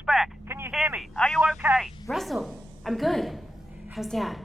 Russell's back. Can you hear me? Are you okay? Russell, I'm good. How's Dad?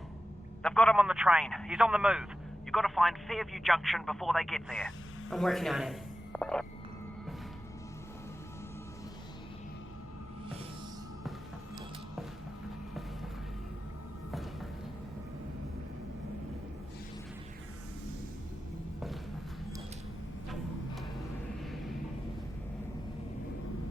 They've got him on the train. He's on the move. You've got to find Fairview Junction before they get there. I'm working on it.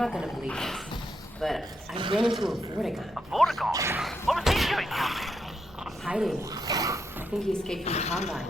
Not gonna believe this, but I ran into a Vortigaunt. A Vortigaunt? What was he doing out there? Hiding. I think he escaped from the Combine.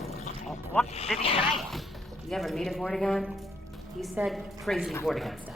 What did he say? You ever meet a Vortigaunt? He said crazy Vortigaunt stuff.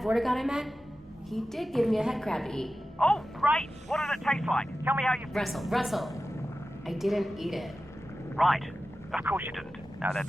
That Vortigaunt I met? He did give me a head crab to eat. Oh, great! What did it taste like? Tell me how you... Russell, Russell! I didn't eat it. Right. Of course you didn't. No, that's,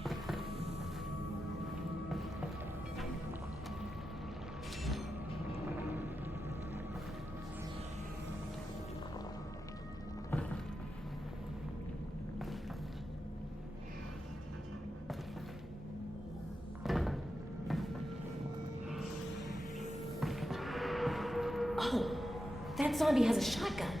that zombie has a shotgun.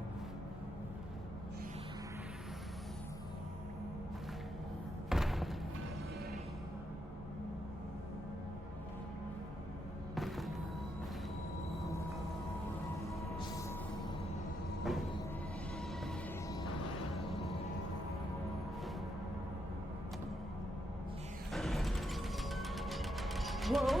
Whoa.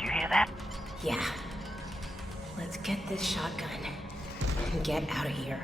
Do you hear that? Yeah. Let's get this shotgun and get out of here.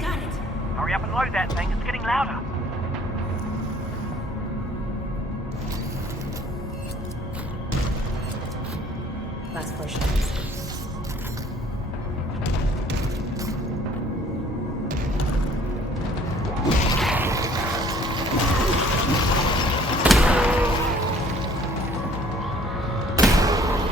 Got it. Hurry up and load that thing. It's getting louder.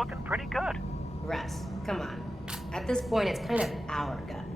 looking pretty good. Russ, come on. At this point, it's kind of our gut.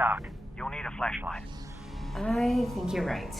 Dark. You'll need a flashlight. I think you're right.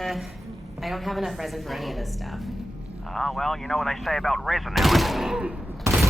Uh, I don't have enough resin for any of this stuff. Ah, well, you know what they say about resin, Ellen.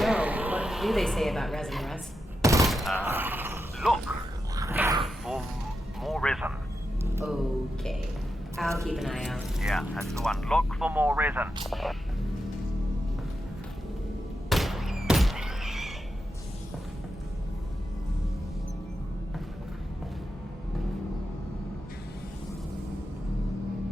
No, what do they say about resin, Russ? Uh, look for more resin. Okay. I'll keep an eye out. Yeah, that's the one. Look for more resin.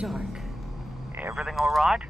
Dark. Everything all right?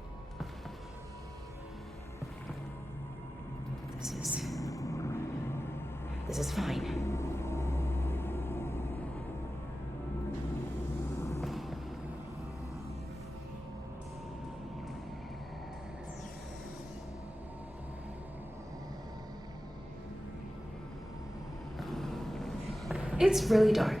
It's really dark.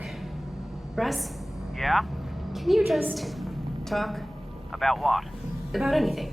Russ, Yeah? can you just talk About what? about anything?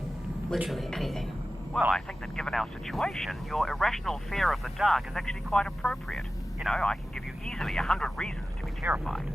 Literally anything. Well, I think that given our situation, your irrational fear of the dark is actually quite appropriate. You know, I can give you easily a hundred reasons to be terrified.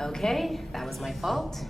Okay, that was my fault.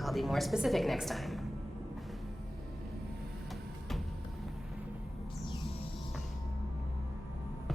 I'll be more specific next time.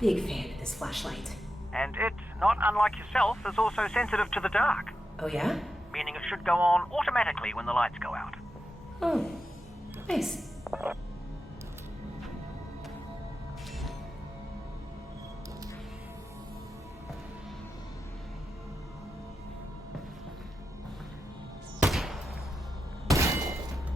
Big fan of this flashlight. And it, not unlike yourself, is also sensitive to the dark, Oh, yeah? meaning it should go on automatically when the lights go out. Oh, nice.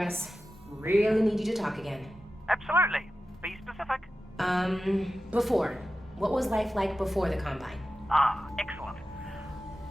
Right, Really need you to talk again. Absolutely. Be specific. Um, before. What was life like before the Combine? Ah, excellent.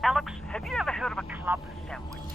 Alex, have you ever heard of a club sandwich?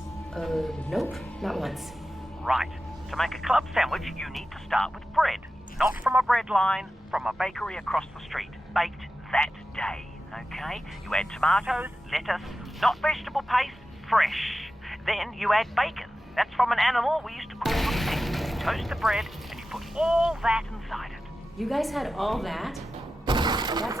Uh, nope, not once. Right. To make a club sandwich, you need to start with bread. Not from a bread line, from a bakery across the street. Baked that day, okay? You add tomatoes, lettuce, not vegetable paste, fresh. Then you add bacon. That's from an animal we used to call the pig. You toast the bread and you put all that inside it. You guys had all that? That's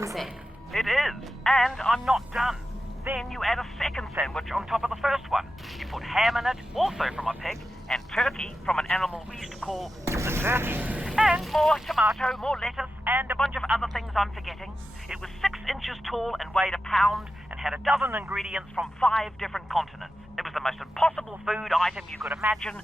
insane. It is. And I'm not done. Then you add a second sandwich on top of the first one. You put ham in it, also from a pig, and turkey from an animal we used to call the turkey. And more tomato, more lettuce, and a bunch of other things I'm forgetting. It was six inches tall and weighed a pound had a dozen ingredients from five different continents. It was the most impossible food item you could imagine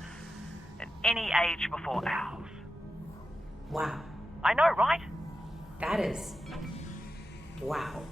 in any age before ours. Wow. I know, right? That is. Wow.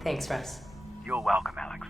Thanks, Russ. You're welcome, Alex.